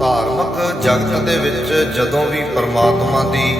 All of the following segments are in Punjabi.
ਧਾਰਮਿਕ ਜਗਤ ਦੇ ਵਿੱਚ ਜਦੋਂ ਵੀ ਪਰਮਾਤਮਾ ਦੀ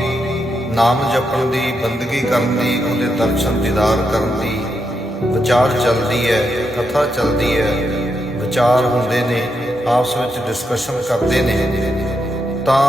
ਨਾਮ ਜਪਣ ਦੀ, ਬੰਦਗੀ ਕਰਨ ਦੀ, ਉਹਦੇ ਦਰਸ਼ਨ ਦੀਦਾਰ ਕਰਨ ਦੀ ਵਿਚਾਰ ਚੱਲਦੀ ਹੈ, ਕਥਾ ਚੱਲਦੀ ਹੈ, ਵਿਚਾਰ ਹੁੰਦੇ ਨੇ, ਆਪਸ ਵਿੱਚ ਡਿਸਕਸ਼ਨ ਕਰਦੇ ਨੇ, ਤਾਂ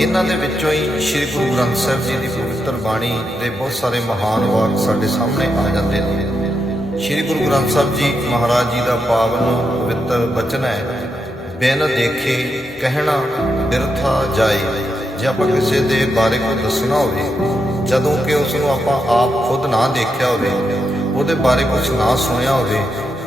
ਇਹਨਾਂ ਦੇ ਵਿੱਚੋਂ ਹੀ ਸ੍ਰੀ ਗੁਰੂ ਗ੍ਰੰਥ ਸਾਹਿਬ ਜੀ ਦੀ ਪਵਿੱਤਰ ਬਾਣੀ ਦੇ ਬਹੁਤ ਸਾਰੇ ਮਹਾਨ ਵਾਕ ਸਾਡੇ ਸਾਹਮਣੇ ਆ ਜਾਂਦੇ ਨੇ। ਸ੍ਰੀ ਗੁਰੂ ਗ੍ਰੰਥ ਸਾਹਿਬ ਜੀ ਮਹਾਰਾਜ ਜੀ ਦਾ ਪਾਵਨ ਪਵਿੱਤਰ ਬਚਨ ਹੈ। ਬਿਨ ਦੇਖੇ ਕਹਿਣਾ ਬਿਰਥਾ ਜਾਏ। ਜੇ ਆਪਾਂ ਕਿਸੇ ਦੇ ਬਾਰੇ ਕੋਈ ਦੱਸਣਾ ਹੋਵੇ, ਜਦੋਂ ਕਿ ਉਸ ਨੂੰ ਆਪਾਂ ਆਪ ਖੁਦ ਨਾ ਦੇਖਿਆ ਹੋਵੇ, ਉਹਦੇ ਬਾਰੇ ਕੁਝ ਨਾ ਸੁਣਿਆ ਹੋਵੇ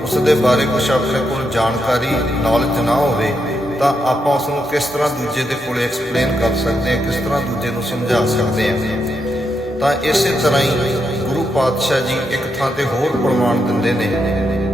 ਉਸ ਦੇ ਬਾਰੇ ਕੁਝ ਆਪਣੇ ਕੋਲ ਜਾਣਕਾਰੀ ਨੌਲੇਜ ਨਾ ਹੋਵੇ, ਤਾਂ ਆਪਾਂ ਉਸ ਨੂੰ ਕਿਸ ਤਰ੍ਹਾਂ ਦੂਜੇ ਦੇ ਕੋਲ ਐਕਸਪਲੇਨ ਕਰ ਸਕਦੇ ਹਾਂ, ਕਿਸ ਤਰ੍ਹਾਂ ਦੂਜੇ ਨੂੰ ਸਮਝਾ ਸਕਦੇ ਹਾਂ। ਤਾਂ ਇਸੇ ਤਰ੍ਹਾਂ ਹੀ ਗੁਰੂ ਪਾਤਸ਼ਾਹ ਜੀ ਇੱਕ ਥਾਂ ਤੇ ਹੋਰ ਪ੍ਰਮਾਣ ਦਿੰਦੇ ਨੇ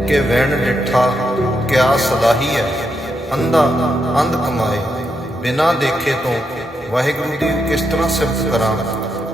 ਕਿ ਵੈਣ ਡਿੱਠਾ ਕਿਆ ਸਦਾਹੀ ਹੈ। ਅੰਧਾ, ਅੰਧ ਕਮਾਏ। ਬਿਨਾਂ ਦੇਖੇ ਤੋਂ ਵਾਹਿਗੁਰੂ ਦੀ ਕਿਸ ਤਰ੍ਹਾਂ ਸਿਫਤ ਕਰਾਂ?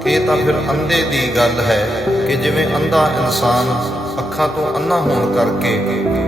ਇਹ ਤਾਂ ਫਿਰ ਅੰਧੇ ਦੀ ਗੱਲ ਹੈ ਕਿ ਜਿਵੇਂ ਅੰਧਾ ਇਨਸਾਨ ਅੱਖਾਂ ਤੋਂ ਅੰਨਾ ਹੋਣ ਕਰਕੇ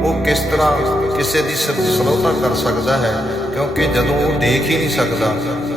ਉਹ ਕਿਸ ਤਰ੍ਹਾਂ ਕਿਸੇ ਦੀ ਸਿਫਤ ਸਲਾਹਤਾ ਕਰ ਸਕਦਾ ਹੈ, ਕਿਉਂਕਿ ਜਦੋਂ ਉਹ ਦੇਖ ਹੀ ਨਹੀਂ ਸਕਦਾ,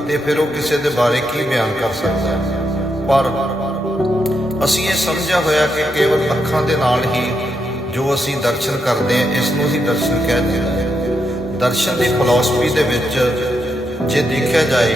ਤੇ ਫਿਰ ਉਹ ਕਿਸੇ ਦੇ ਬਾਰੇ ਕੀ ਬਿਆਨ ਕਰ ਸਕਦਾ ਹੈ? ਪਰ ਅਸੀਂ ਇਹ ਸਮਝਿਆ ਹੋਇਆ ਕਿ ਕੇਵਲ ਅੱਖਾਂ ਦੇ ਨਾਲ ਹੀ ਜੋ ਅਸੀਂ ਦਰਸ਼ਨ ਕਰਦੇ ਹਾਂ, ਇਸ ਨੂੰ ਹੀ ਦਰਸ਼ਨ ਕਿਹਾ ਜਾਂਦਾ ਹੈ। ਦਰਸ਼ਨ ਦੀ ਫਿਲਾਸਫੀ ਦੇ ਵਿੱਚ ਜੇ ਦੇਖਿਆ ਜਾਏ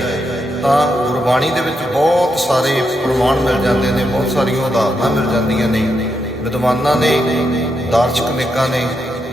ਤਾਂ ਗੁਰਬਾਣੀ ਦੇ ਵਿੱਚ ਬਹੁਤ ਸਾਰੇ ਪ੍ਰਮਾਣ ਮਿਲ ਜਾਂਦੇ ਨੇ, ਬਹੁਤ ਸਾਰੀਆਂ ਉਦਾਹਰਨਾਂ ਮਿਲ ਜਾਂਦੀਆਂ ਨੇ। ਵਿਦਵਾਨਾਂ ਨੇ ਦਾਰਸ਼ਕ ਦਾਰਸ਼ਨਿਕਾਂ ਨੇ,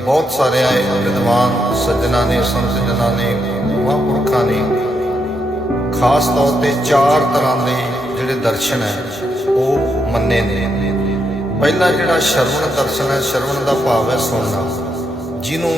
ਬਹੁਤ ਸਾਰੇ ਆਏ ਵਿਦਵਾਨ, ਸੱਜਣਾ ਨੇ, ਸੰਤ ਜਨਾਂ ਨੇ, ਮਹਾਂਪੁਰਖਾਂ ਨੇ। ਖਾਸ ਤੌਰ ਤੇ ਚਾਰ ਤਰ੍ਹਾਂ ਦੇ ਜਿਹੜੇ ਦਰਸ਼ਨ ਹੈ, ਉਹ ਮੰਨੇ ਨੇ। ਪਹਿਲਾ ਜਿਹੜਾ ਸ਼ਰਵਣ ਦਰਸ਼ਨ ਹੈ, ਸ਼ਰਵਣ ਦਾ ਭਾਵ ਹੈ ਸੁਣਨਾ। ਜਿਹਨੂੰ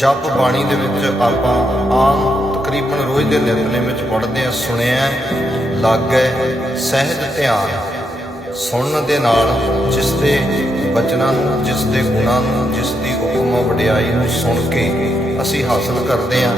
ਜਪ ਬਾਣੀ ਦੇ ਵਿੱਚ ਆਪਾਂ ਆਮ ਤਕਰੀਬਨ ਰੋਜ਼ ਦੇ ਨਿਤਨੇਮ ਵਿੱਚ ਪੜ੍ਹਦੇ ਆ ਸੁਣਿਆ ਲੱਗੈ ਸਹਿਜ ਧਿਆਨ, ਸੁਣਨ ਦੇ ਨਾਲ ਜਿਸ ਦੇ ਬਚਨਾਂ ਨੂੰ, ਜਿਸ ਦੇ ਗੁਣਾਂ ਨੂੰ, ਜਿਸ ਦੀ ਉਪਮਾ ਵਡਿਆਈ ਨੂੰ ਸੁਣ ਕੇ ਅਸੀਂ ਹਾਸਲ ਕਰਦੇ ਆ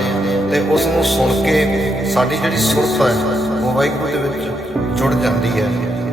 ਤੇ ਉਸ ਨੂੰ ਸੁਣ ਕੇ ਸਾਡੀ ਜਿਹੜੀ ਸੁਰਤ ਹੈ, ਉਹ ਵਾਹਿਗੁਰੂ ਦੇ ਵਿੱਚ ਜੁੜ ਜਾਂਦੀ ਹੈ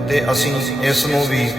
ਤੇ ਅਸੀਂ ਇਸ ਨੂੰ ਵੀ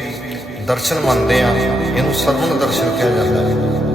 ਦਰਸ਼ਨ ਮੰਨਦੇ ਆ ਇਹਨੂੰ ਸਰਵਣ ਦਰਸ਼ਨ ਕਿਹਾ ਜਾਂਦਾ ਹੈ।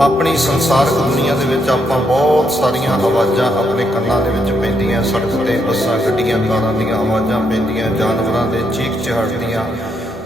ਆਪਣੀ ਸੰਸਾਰਕ ਦੁਨੀਆ ਦੇ ਵਿੱਚ ਆਪਾਂ ਬਹੁਤ ਸਾਰੀਆਂ ਆਵਾਜ਼ਾਂ ਆਪਣੇ ਕੰਨਾਂ ਦੇ ਵਿੱਚ ਪੈਂਦੀਆਂ, ਸੜਕ ਤੇ ਬੱਸਾਂ, ਗੱਡੀਆਂ, ਕਾਰਾਂ ਦੀਆਂ ਆਵਾਜ਼ਾਂ ਪੈਂਦੀਆਂ, ਜਾਨਵਰਾਂ ਦੇ ਚੀਕ ਚਿਹਾੜ ਦੀਆਂ,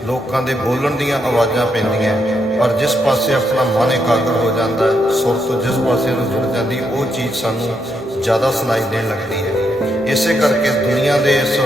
ਲੋਕਾਂ ਦੇ ਬੋਲਣ ਦੀਆਂ ਆਵਾਜ਼ਾਂ ਪੈਂਦੀਆਂ। ਪਰ ਜਿਸ ਪਾਸੇ ਆਪਣਾ ਮਨ ਇਕਾਗਰ ਹੋ ਜਾਂਦਾ, ਸੁਰਤ ਜਿਸ ਪਾਸੇ ਨੂੰ ਜੁੜ ਜਾਂਦੀ, ਉਹ ਚੀਜ਼ ਸਾਨੂੰ ਜ਼ਿਆਦਾ ਸੁਣਾਈ ਦੇਣ ਲੱਗਦੀ ਹੈ। ਇਸੇ ਕਰਕੇ ਦੁਨੀਆ ਦੇ ਇਸ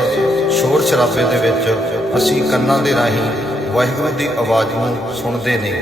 ਸ਼ੋਰ ਸ਼ਰਾਬੇ ਦੇ ਵਿੱਚ ਅਸੀਂ ਕੰਨਾਂ ਦੇ ਰਾਹੀਂ ਵਾਹਿਗੁਰੂ ਦੀ ਆਵਾਜ਼ ਨੂੰ ਸੁਣਦੇ ਨਹੀਂ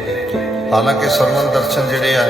ਹਾਲਾਂਕਿ ਸਰਵਣ ਦਰਸ਼ਨ ਜਿਹੜੇ ਆ,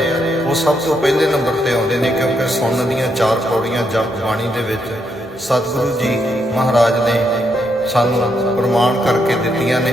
ਉਹ ਸਭ ਤੋਂ ਪਹਿਲੇ ਨੰਬਰ ਤੇ ਆਉਂਦੇ ਨੇ ਕਿਉਂਕਿ ਸੁਣਨ ਦੀਆਂ ਚਾਰ ਪੌੜੀਆਂ ਜਪ ਬਾਣੀ ਦੇ ਵਿੱਚ ਸਤਿਗੁਰੂ ਜੀ ਮਹਾਰਾਜ ਨੇ ਸਾਨੂੰ ਪ੍ਰਮਾਣ ਕਰਕੇ ਦਿੱਤੀਆਂ ਨੇ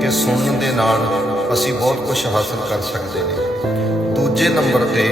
ਕਿ ਸੁਣਨ ਦੇ ਨਾਲ ਅਸੀਂ ਬਹੁਤ ਕੁਝ ਹਾਸਲ ਕਰ ਸਕਦੇ ਨੇ। ਦੂਜੇ ਨੰਬਰ ਤੇ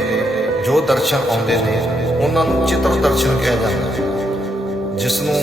ਜੋ ਦਰਸ਼ਨ ਆਉਂਦੇ ਨੇ, ਉਹਨਾਂ ਨੂੰ ਚਿੱਤਰ ਦਰਸ਼ਨ ਕਿਹਾ ਜਾਂਦਾ ਹੈ ਜਿਸ ਨੂੰ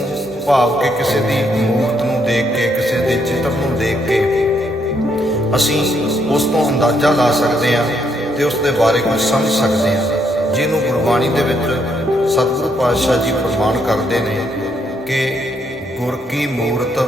ਭਾਵ ਕਿ ਕਿਸੇ ਦੀ ਮੂਰਤ ਨੂੰ ਦੇਖ ਕੇ, ਕਿਸੇ ਦੇ ਚਿੱਤਰ ਨੂੰ ਦੇਖ ਕੇ ਅਸੀਂ ਉਸ ਤੋਂ ਅੰਦਾਜ਼ਾ ਲਾ ਸਕਦੇ ਹਾਂ ਤੇ ਉਸ ਦੇ ਬਾਰੇ ਕੁਝ ਸਮਝ ਸਕਦੇ ਹਾਂ। ਜਿਹਨੂੰ ਗੁਰਬਾਣੀ ਦੇ ਵਿੱਚ ਸਤਿਗੁਰੂ ਪਾਤਸ਼ਾਹ ਜੀ ਪ੍ਰਮਾਣ ਕਰਦੇ ਨੇ ਕਿ ਗੁਰ ਕੀ ਮੂਰਤ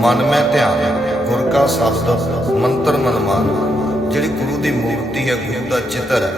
ਮਨ ਮੈਂ ਧਿਆਨ, ਗੁਰ ਕਾ ਸ਼ਬਦ ਮੰਤਰ ਮਨ ਮਾਨ। ਜਿਹੜੀ ਗੁਰੂ ਦੀ ਮੂਰਤੀ ਹੈ, ਗੁਰੂ ਦਾ ਚਿੱਤਰ ਹੈ,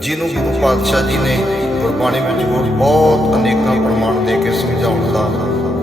ਜਿਹਨੂੰ ਗੁਰੂ ਪਾਤਸ਼ਾਹ ਜੀ ਨੇ ਗੁਰਬਾਣੀ ਵਿੱਚ ਹੋਰ ਬਹੁਤ ਅਨੇਕਾਂ ਪ੍ਰਮਾਣ ਦੇ ਕੇ ਸਮਝਾਉਣ ਦਾ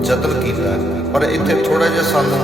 ਯਤਨ ਕੀਤਾ ਪਰ ਇੱਥੇ ਥੋੜਾ ਜਿਹਾ ਸਾਨੂੰ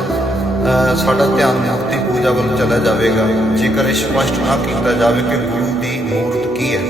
ਸਾਡਾ ਧਿਆਨ ਮੂਰਤੀ ਪੂਜਾ ਵੱਲ ਚਲਾ ਜਾਵੇਗਾ। ਜੇਕਰ ਇਹ ਸਪਸ਼ਟ ਨਾ ਕੀਤਾ ਜਾਵੇ ਕਿ ਗੁਰੂ ਦੀ ਮੂਰਤ ਕੀ ਹੈ,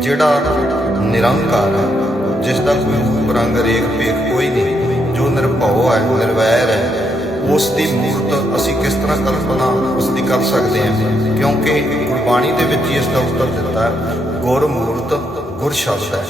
ਜਿਹੜਾ ਨਿਰੰਕਾਰ ਹੈ, ਜਿਸ ਦਾ ਕੋਈ ਰੂਪ, ਰੰਗ, ਰੇਖ ਪੇਖ ਕੋਈ ਨਹੀਂ, ਜੋ ਨਿਰਭਉ ਹੈ, ਨਿਰਵੈਰ ਹੈ, ਉਸ ਦੀ ਮੂਰਤ ਅਸੀਂ ਕਿਸ ਤਰ੍ਹਾਂ ਕਲਪਨਾ ਉਸ ਦੀ ਕਰ ਸਕਦੇ ਹਾਂ? ਕਿਉਂਕਿ ਗੁਰਬਾਣੀ ਦੇ ਵਿੱਚ ਹੀ ਇਸ ਦਾ ਉੱਤਰ ਦਿੱਤਾ ਹੈ, ਗੁਰ ਮੂਰਤ, ਗੁਰ ਸ਼ਬਦ ਹੈ।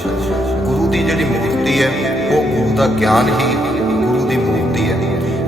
ਗੁਰੂ ਦੀ ਜਿਹੜੀ ਮੂਰਤੀ ਹੈ, ਉਹ ਗੁਰੂ ਦਾ ਗਿਆਨ ਹੀ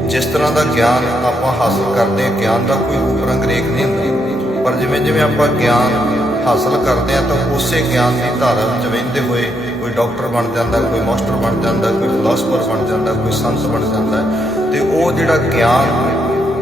ਜਿਸ ਤਰ੍ਹਾਂ ਦਾ ਗਿਆਨ ਆਪਾਂ ਹਾਸਲ ਕਰਦੇ ਹਾਂ ਗਿਆਨ ਦਾ ਕੋਈ ਰੂਪ ਰੰਗ ਨਹੀਂ ਹੁੰਦੀ। ਪਰ ਜਿਵੇਂ ਜਿਵੇਂ ਆਪਾਂ ਗਿਆਨ ਹਾਸਲ ਕਰਦੇ ਹਾਂ ਤਾਂ ਉਸੇ ਗਿਆਨ ਦੀ ਧਾਰਾ ਵਿੱਚ ਵਹਿੰਦੇ ਹੋਏ ਕੋਈ ਡਾਕਟਰ ਬਣ ਜਾਂਦਾ ਕੋਈ ਮਾਸਟਰ ਬਣ ਜਾਂਦਾ ਕੋਈ ਫਿਲਾਸਫਰ ਬਣ ਜਾਂਦਾ ਕੋਈ ਸੰਤ ਬਣ ਜਾਂਦਾ ਤੇ ਉਹ ਜਿਹੜਾ ਗਿਆਨ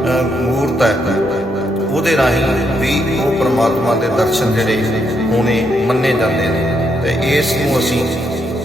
ਅਹ, ਮੂਰਤ ਹੈ ਉਹਦੇ ਰਾਹੀਂ ਵੀ ਉਹ ਪ੍ਰਮਾਤਮਾ ਦੇ ਦਰਸ਼ਨ ਜਿਹੜੇ ਹੋਣੇ ਮੰਨੇ ਜਾਂਦੇ ਨੇ। ਤੇ ਇਸ ਨੂੰ ਅਸੀਂ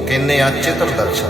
ਕਹਿੰਦੇ ਆ ਚਿੱਤਰ ਦਰਸ਼ਨ।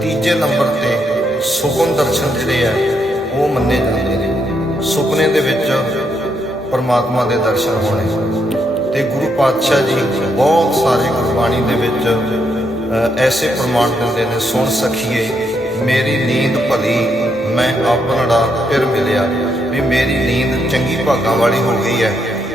ਤੀਜੇ ਨੰਬਰ ਤੇ ਸੁਪਨ ਦਰਸ਼ਨ ਜਿਹੜੇ ਆ, ਉਹ ਮੰਨੇ ਜਾਂਦੇ ਨੇ। ਸੁਪਨੇ ਦੇ ਵਿੱਚ ਪਰਮਾਤਮਾ ਦੇ ਦਰਸ਼ਨ ਹੋਣੇ। ਤੇ ਗੁਰੂ ਪਾਤਸ਼ਾਹ ਜੀ ਬਹੁਤ ਸਾਰੇ ਗੁਰਬਾਣੀ ਦੇ ਵਿੱਚ ਐਸੇ ਪ੍ਰਮਾਣ ਦਿੰਦੇ ਨੇ, ਸੁਣ ਸਖੀਏ, ਮੇਰੀ ਨੀਂਦ ਭਲੀ, ਮੈਂ ਆਪਣੜਾ ਫਿਰ ਮਿਲਿਆ ਵੀ ਮੇਰੀ ਨੀਂਦ ਚੰਗੀ ਭਾਗਾਂ ਵਾਲੀ ਹੋ ਗਈ ਹੈ।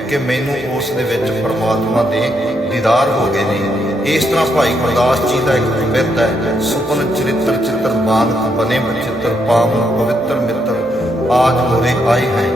ਕਿ ਮੈਨੂੰ ਉਸ ਦੇ ਵਿੱਚ ਪਰਮਾਤਮਾ ਦੇ ਦੀਦਾਰ ਹੋ ਗਏ ਨੇ। ਇਸ ਤਰ੍ਹਾਂ ਭਾਈ ਗੁਰਦਾਸ ਜੀ ਦਾ ਇੱਕ ਕਵਿਤ ਹੈ। ਸੁਪਨ ਚਰਿੱਤਰ, ਚਿੱਤਰ ਬਾਨਕ ਬਨੇ ਬਚਿੱਤਰ ਪਾਵਨ, ਪਵਿੱਤਰ ਮਿੱਤਰ ਆਜ ਮੋਰੇ ਆਏ ਹੈ।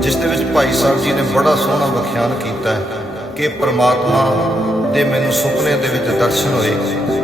ਜਿਸ ਦੇ ਵਿੱਚ ਭਾਈ ਸਾਹਿਬ ਜੀ ਨੇ ਬੜਾ ਸੋਹਣਾ ਵਿਖਿਆਨ ਕੀਤਾ ਹੈ ਕਿ ਪਰਮਾਤਮਾ ਦੇ ਮੈਨੂੰ ਸੁਪਨੇ ਦੇ ਵਿੱਚ ਦਰਸ਼ਨ ਹੋਏ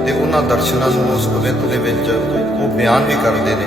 ਤੇ ਉਹਨਾਂ ਦਰਸ਼ਨਾਂ ਨੂੰ ਉਸ ਕਵਿਤ ਦੇ ਵਿੱਚ ਉਹ ਬਿਆਨ ਵੀ ਕਰਦੇ ਨੇ।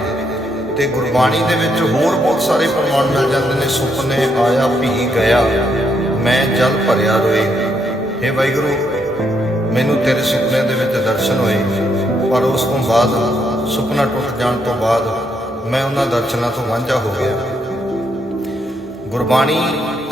ਤੇ ਗੁਰਬਾਣੀ ਦੇ ਵਿੱਚ ਹੋਰ ਬਹੁਤ ਸਾਰੇ ਪ੍ਰਮਾਣ ਮਿਲ ਜਾਂਦੇ ਨੇ। ਸੁਪਨੇ ਆਇਆ, ਭੀ ਗਿਆ। ਮੈਂ ਜਲ ਭਰਿਆ ਰੋਏ। हे ਵਾਹਿਗੁਰੂ, ਮੈਨੂੰ ਤੇਰੇ ਸੁਪਨੇ ਦੇ ਵਿੱਚ ਦਰਸ਼ਨ ਹੋਏ। ਪਰ ਉਸ ਤੋਂ ਬਾਅਦ ਸੁਪਨਾ ਟੁੱਟ ਜਾਣ ਤੋਂ ਬਾਅਦ ਮੈਂ ਉਹਨਾਂ ਦਰਸ਼ਨਾਂ ਤੋਂ ਵਾਂਝਾ ਹੋ ਗਿਆ। ਗੁਰਬਾਣੀ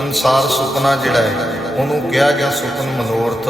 ਅਨਸਾਰ ਸੁਪਨਾ ਜਿਹੜਾ ਹੈ, ਉਹਨੂੰ ਕਿਹਾ ਗਿਆ ਸੁਪਨ ਮਨੋਰਥ,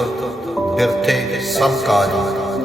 ਬਿਰਥੇ ਸਭ ਕਾਜ।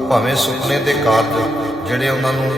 ਭਾਵੇਂ ਸੁਪਨੇ ਦੇ ਕਾਰਜ ਜਿਹੜੇ ਉਹਨਾਂ ਨੂੰ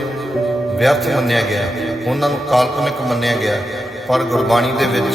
ਵਿਅਰਥ ਮੰਨਿਆ ਗਿਆ, ਉਹਨਾਂ ਨੂੰ ਕਾਲਪਨਿਕ ਮੰਨਿਆ ਗਿਆ ਪਰ ਗੁਰਬਾਣੀ ਦੇ ਵਿੱਚ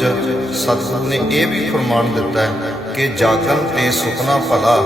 ਸਤਿਗੁਰ ਨੇ ਇਹ ਵੀ ਫਰਮਾਨ ਦਿੱਤਾ ਹੈ ਕਿ ਜਾਗਣ ਤੇ ਸੁਪਨਾ ਭਲਾ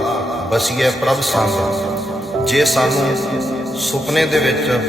ਬਸੀਏ ਪ੍ਰਭ ਸੰਗ। ਜੇ ਸਾਨੂੰ ਸੁਪਨੇ ਦੇ ਵਿੱਚ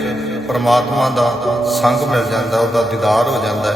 ਪਰਮਾਤਮਾ ਦਾ ਸੰਗ ਮਿਲ ਜਾਂਦਾ, ਉਹਦਾ ਦੀਦਾਰ ਹੋ ਜਾਂਦਾ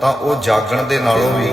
ਤਾਂ ਉਹ ਜਾਗਣ ਦੇ ਨਾਲੋਂ ਵੀ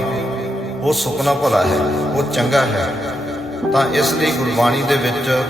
ਉਹ ਸੁਪਨਾ ਭਲਾ ਹੈ, ਉਹ ਚੰਗਾ ਹੈ। ਤਾਂ ਇਸ ਲਈ ਗੁਰਬਾਣੀ ਦੇ ਵਿੱਚ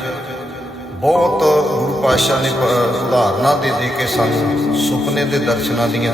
ਬਹੁਤ ਗੁਰੂ ਪਾਤਸ਼ਾਹ ਨੇ ਪ- ਉਦਾਹਰਨਾਂ ਦੇ ਦੇ ਕੇ ਸਾਨੂੰ ਸੁਪਨੇ ਦੇ ਦਰਸ਼ਨਾਂ ਦੀਆਂ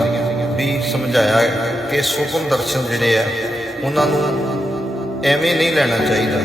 ਵੀ ਸਮਝਾਇਆ ਕਿ ਸੁਪਨ ਦਰਸ਼ਨ ਜਿਹੜੇ ਆ, ਉਹਨਾਂ ਨੂੰ ਐਵੇਂ ਨਹੀਂ ਲੈਣਾ ਚਾਹੀਦਾ।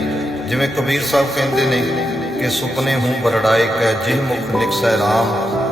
ਜਿਵੇਂ ਕਬੀਰ ਸਾਹਿਬ ਕਹਿੰਦੇ ਨੇ ਕਿ ਸੁਪਨੇ ਹੂੰ ਬਰੜਾਏ ਕੈ ਜਿਹ ਮੁਖ ਨਿਕਸੈ ਰਾਮ,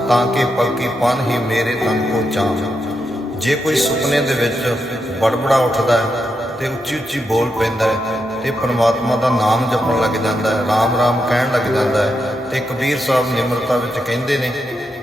ਤਾਂ ਕਿ ਪਲਕੀ ਪਨ ਹੀ ਮੇਰੇ ਤਨ ਕੋ ਚਾਮ। ਜੇ ਕੋਈ ਸੁਪਨੇ ਦੇ ਵਿੱਚ ਬੜਬੜਾ ਉੱਠਦਾ ਹੈ ਤੇ ਉੱਚੀ ਉੱਚੀ ਬੋਲ ਪੈਂਦਾ ਹੈ ਤੇ ਪ੍ਰਮਾਤਮਾ ਦਾ ਨਾਮ ਜਪਣ ਲੱਗ ਜਾਂਦਾ ਹੈ, ਰਾਮ ਰਾਮ ਕਹਿਣ ਲੱਗ ਜਾਂਦਾ ਹੈ, ਤੇ ਕਬੀਰ ਸਾਹਿਬ ਨਿਮਰਤਾ ਵਿੱਚ ਕਹਿੰਦੇ ਨੇ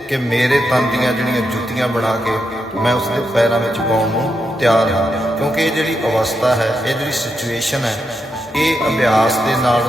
ਕਿ ਮੇਰੇ ਤਨ ਦੀਆਂ ਜਿਹੜੀਆਂ ਜੁੱਤੀਆਂ ਬਣਾ ਕੇ ਮੈਂ ਉਸ ਦੇ ਪੈਰਾਂ ਵਿੱਚ ਪਾਉਣ ਨੂੰ ਤਿਆਰ ਹਾਂ। ਕਿਉਂਕਿ ਇਹ ਜਿਹੜੀ ਅਵਸਥਾ ਹੈ, ਇਹ ਜਿਹੜੀ ਸਿਚੁਏਸ਼ਨ ਹੈ, ਇਹ ਅਭਿਆਸ ਦੇ ਨਾਲ,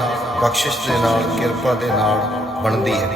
ਬਖਸ਼ਿਸ਼ ਦੇ ਨਾਲ, ਕਿਰਪਾ ਦੇ ਨਾਲ ਬਣਦੀ ਹੈ।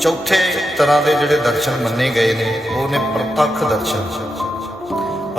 ਚੌਥੇ ਤਰ੍ਹਾਂ ਦੇ ਜਿਹੜੇ ਦਰਸ਼ਨ ਮੰਨੇ ਗਏ ਨੇ, ਉਹ ਨੇ ਪ੍ਰਤੱਖ ਦਰਸ਼ਨ।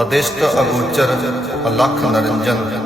ਅਦਿਸ਼ਟ ਅਗੋਚਰ, ਅਲਖ ਨਰੰਜਨ,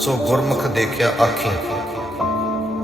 ਸੋ ਗੁਰਮੁਖ ਦੇਖਿਆ ਆਖੀ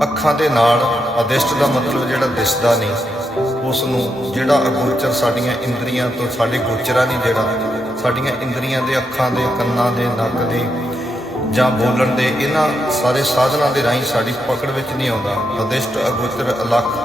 ਅੱਖਾਂ ਦੇ ਨਾਲ ਅਦਿਸ਼ਟ ਦਾ ਮਤਲਬ ਜਿਹੜਾ ਦਿਸਦਾ ਨਹੀਂ ਉਸ ਨੂੰ ਜਿਹੜਾ ਅਗੋਚਰ ਸਾਡੀਆਂ ਇੰਦਰੀਆਂ ਤੋਂ ਸਾਡੇ ਗੋਚਰਾ ਨਹੀਂ ਜਿਹੜਾ, ਸਾਡੀਆਂ ਇੰਦਰੀਆਂ ਦੇ ਅੱਖਾਂ ਦੇ, ਕੰਨਾਂ ਦੇ, ਨੱਕ ਦੇ ਜਾਂ ਬੋਲਣ ਦੇ, ਇਹਨਾਂ ਸਾਰੇ ਸਾਧਨਾਂ ਦੇ ਰਾਹੀਂ ਸਾਡੀ ਪਕੜ ਵਿੱਚ ਨਹੀਂ ਆਉਂਦਾ। ਅਦਿਸ਼ਟ ਅਗੋਚਰ ਅਲਖ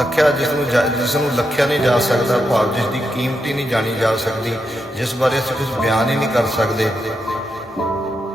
ਲਖਿਆ ਜਿਸ ਨੂੰ ਜਾ- ਜਿਸ ਨੂੰ ਲਖਿਆ ਨਹੀਂ ਜਾ ਸਕਦਾ, ਭਾਵ ਜਿਸ ਦੀ ਕੀਮਤ ਹੀ ਨਹੀਂ ਜਾਣੀ ਜਾ ਸਕਦੀ, ਜਿਸ ਬਾਰੇ ਅਸੀਂ ਕੁਝ ਬਿਆਨ ਹੀ ਨਹੀਂ ਕਰ ਸਕਦੇ।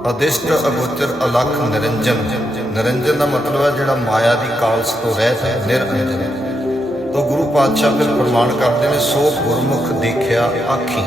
ਅਦਿਸ਼ਟ ਅਗੋਚਰ ਅਲਖ ਨਿਰੰਜਨ। ਨਿਰੰਜਨ ਦਾ ਮਤਲਬ ਹੈ ਜਿਹੜਾ ਮਾਇਆ ਦੀ ਕਾਲਸ ਤੋਂ ਰਹਿਤ ਹੈ ਨਿਰੰਜਨ ਉਹ ਗੁਰੂ ਪਾਤਸ਼ਾਹ ਫਿਰ ਪ੍ਰਮਾਣ ਕਰਦੇ ਨੇ, ਸੋ ਗੁਰਮੁਖ ਦੇਖਿਆ ਆਖੀ।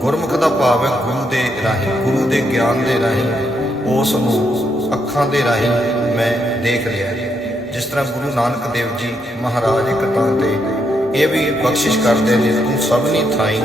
ਗੁਰਮੁਖ ਦਾ ਭਾਵ ਹੈ ਗੁਰੂ ਦੇ ਰਾਹੀਂ, ਗੁਰੂ ਦੇ ਗਿਆਨ ਦੇ ਰਾਹੀਂ, ਉਸ ਨੂੰ ਅੱਖਾਂ ਦੇ ਰਾਹੀਂ ਮੈਂ ਦੇਖ ਲਿਆ। ਜਿਸ ਤਰ੍ਹਾਂ ਗੁਰੂ ਨਾਨਕ ਦੇਵ ਜੀ ਮਹਾਰਾਜ ਇੱਕ ਥਾਂ ਤੇ ਇਹ ਵੀ ਬਖਸ਼ਿਸ਼ ਕਰਦੇ ਨੇ, ਤੂੰ ਸਭਨੀ ਥਾਈ,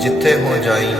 ਜਿੱਥੇ ਹੋ ਜਾਈ,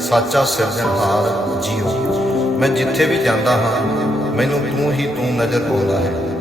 ਸਾਚਾ ਸਿਰਜਣਹਾਰ ਜੀਓ। ਮੈਂ ਜਿੱਥੇ ਵੀ ਜਾਂਦਾ ਹਾਂ, ਮੈਨੂੰ ਤੂੰ ਹੀ ਤੂੰ ਨਜ਼ਰ ਆਉਂਦਾ ਹੈ।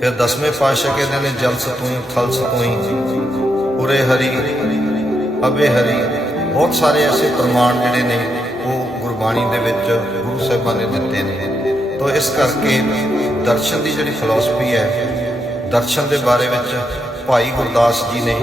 ਫਿਰ ਦਸਵੇਂ ਪਾਤਸ਼ਾਹ ਕਹਿੰਦੇ ਨੇ, ਜਲ ਸਤੂਈ ਥਲ ਸਤੂਈ ਉਰੇ ਹਰੀ, ਅਬੇ ਹਰੀ, ਬਹੁਤ ਸਾਰੇ ਐਸੇ ਪ੍ਰਮਾਣ ਜਿਹੜੇ ਨੇ, ਉਹ ਗੁਰਬਾਣੀ ਦੇ ਵਿੱਚ ਗੁਰੂ ਸਾਹਿਬਾਂ ਨੇ ਦਿੱਤੇ ਨੇ। ਤੋਂ ਇਸ ਕਰਕੇ ਦਰਸ਼ਨ ਦੀ ਜਿਹੜੀ ਫਿਲਾਸਫੀ ਹੈ, ਦਰਸ਼ਨ ਦੇ ਬਾਰੇ ਵਿੱਚ ਭਾਈ ਗੁਰਦਾਸ ਜੀ ਨੇ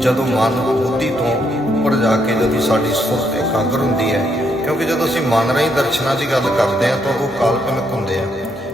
ਜਦੋਂ ਮਨ ਬੁੱਧੀ ਤੋਂ ਉੱਪਰ ਜਾ ਕੇ ਜਦੋਂ ਸਾਡੀ ਸੁਰਤ ਇਕਾਗਰ ਹੁੰਦੀ ਹੈ, ਕਿਉਂਕਿ ਜਦੋਂ ਅਸੀਂ ਮਨ ਰਾਹੀਂ ਦਰਸ਼ਨਾਂ ਦੀ ਗੱਲ ਕਰਦੇ ਹਾਂ, ਤਾਂ ਉਹ ਕਾਲਪਨਿਕ ਹੁੰਦੇ ਆ।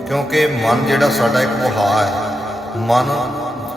ਕਿਉਂਕਿ ਮਨ ਜਿਹੜਾ ਸਾਡਾ ਇੱਕ ਵਹਾਅ ਹੈ। ਮਨ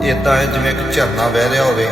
ਇਦਾਂ ਹੈ ਜਿਵੇਂ ਇੱਕ ਝਰਨਾ ਵਹਿ ਰਿਹਾ ਹੋਵੇ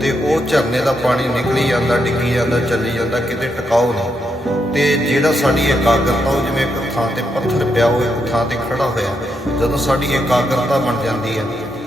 ਤੇ ਉਹ ਝਰਨੇ ਦਾ ਪਾਣੀ ਨਿਕਲੀ ਜਾਂਦਾ, ਡਿੱਗੀ ਜਾਂਦਾ, ਚੱਲੀ ਜਾਂਦਾ, ਕਿਤੇ ਟਿਕਾਓ ਨਹੀਂ। ਤੇ ਜਿਹੜਾ ਸਾਡੀ ਇਕਾਗਰਤਾ ਉਹ ਜਿਵੇਂ ਇੱਕ ਥਾਂ ਤੇ ਪੱਥਰ ਪਿਆ ਹੋਵੇ ਇੱਕ ਥਾਂ ਤੇ ਖੜਾ ਹੋਇਆ, ਜਦੋਂ ਸਾਡੀ ਇਕਾਗਰਤਾ ਬਣ ਜਾਂਦੀ ਹੈ,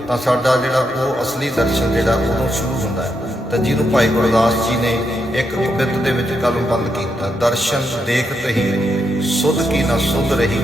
ਤਾਂ ਸਾਡਾ ਜਿਹੜਾ ਉਹ ਅਸਲੀ ਦਰਸ਼ਨ ਜਿਹੜਾ ਉਦੋਂ ਸ਼ੁਰੂ ਹੁੰਦਾ ਹੈ। ਤਾਂ ਜਿਹਨੂੰ ਭਾਈ ਗੁਰਦਾਸ ਜੀ ਨੇ ਇੱਕ ਕਵਿਤ ਦੇ ਵਿੱਚ ਕਲਮਬੰਦ ਕੀਤਾ, ਦਰਸ਼ਨ ਦੇਖਤ ਹੀ, ਸੁਧ ਕੀ ਨਾ ਸੁਧ ਰਹੀ।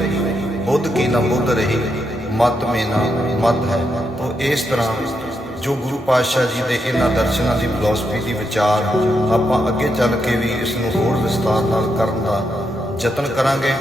ਬੁੱਧ ਕੀ ਨਾ ਬੁੱਧ ਰਹੀ, ਮਤ ਮੇ ਨਾ ਮਤ ਹੈ। ਤੋਂ ਇਸ ਤਰ੍ਹਾਂ ਜੋ ਗੁਰੂ ਪਾਤਸ਼ਾਹ ਜੀ ਦੇ ਇਹਨਾਂ ਦਰਸ਼ਨਾਂ ਦੀ ਫਿਲਾਸਫੀ ਦੀ ਵਿਚਾਰ ਆਪਾਂ ਅੱਗੇ ਚੱਲ ਕੇ ਵੀ ਇਸ ਨੂੰ ਹੋਰ ਵਿਸਤਾਰ ਨਾਲ ਕਰਨ ਦਾ ਯਤਨ ਕਰਾਂਗੇ।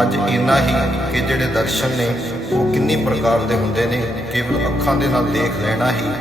ਅੱਜ ਇੰਨਾ ਹੀ ਕਿ ਜਿਹੜੇ ਦਰਸ਼ਨ ਨੇ, ਉਹ ਕਿੰਨੀ ਪ੍ਰਕਾਰ ਦੇ ਹੁੰਦੇ ਨੇ, ਕੇਵਲ ਅੱਖਾਂ ਦੇ ਨਾਲ ਦੇਖ ਲੈਣਾ ਹੀ,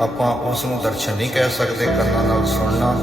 ਆਪਾਂ ਉਸ ਨੂੰ ਦਰਸ਼ਨ ਨਹੀਂ ਕਹਿ ਸਕਦੇ, ਕੰਨਾਂ ਨਾਲ ਸੁਣਨਾ।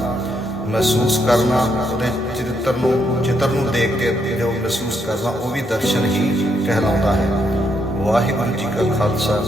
ਮਹਿਸੂਸ ਕਰਨਾ, ਉਹਦੇ ਚਰਿੱਤਰ ਨੂੰ, ਚਿੱਤਰ ਨੂੰ ਦੇਖ ਕੇ ਜੋ ਮਹਿਸੂਸ ਕਰਨਾ, ਉਹ ਵੀ ਦਰਸ਼ਨ ਹੀ ਕਹਿਲਾਉਂਦਾ ਹੈ। ਵਾਹਿਗੁਰੂ ਜੀ ਕਾ ਖਾਲਸਾ।